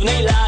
of Neyland.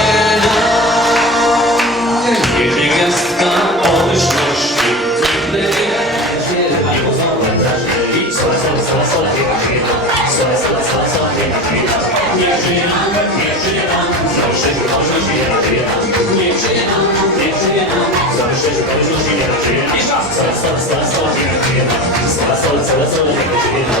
żyje nam, niech żyje nam. Zawsze się bardzo żyje nam, żyje nam. Stara, stara, stara, stara, żyje nam, żyje nam. Stara, stara, stara, stara, niech żyje nam.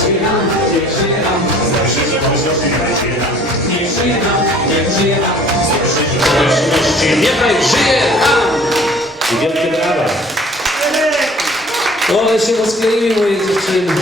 Żyje nam, niech żyje nam. Zawsze się bardzo żyje nam, żyje nam. Niech żyje nam, niech żyje nam. Zawsze się bardzo żyje nam, niechaj żyje nam. I wielkie brawa. O, się rozkleiły moje dziewczyny.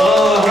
O,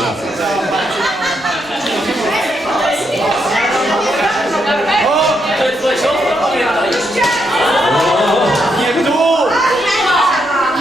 Proszę.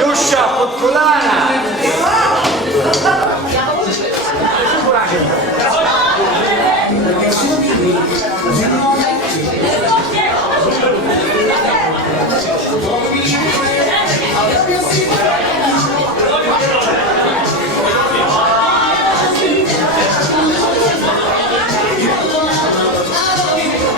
Już się pod kolana!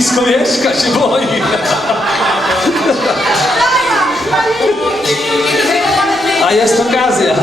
Blisko mieszka, się boi. A jest okazja.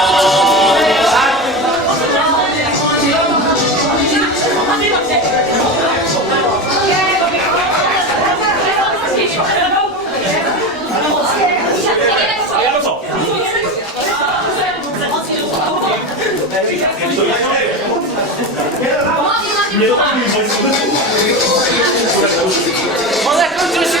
Ona kończy 18!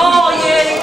Ojej!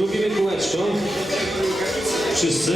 Robimy kółeczko. Wszyscy.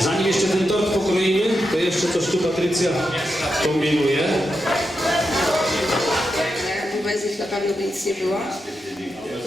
Zanim jeszcze ten tort pokroimy, to jeszcze coś tu Patrycja kombinuje. Bez nich na pewno by nic nie było.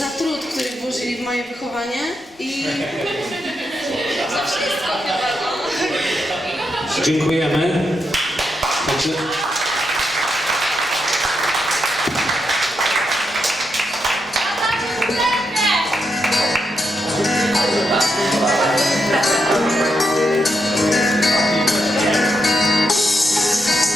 Za trud, który włożyli w moje wychowanie i Dziękujemy. Także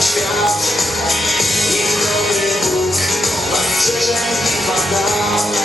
Świat, niech dobry Bóg, patrzę, że nie padam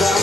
Jak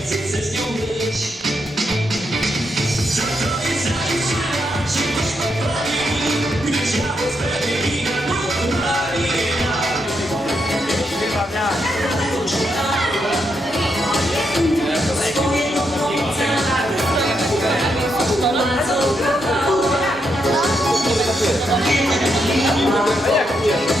Yeah.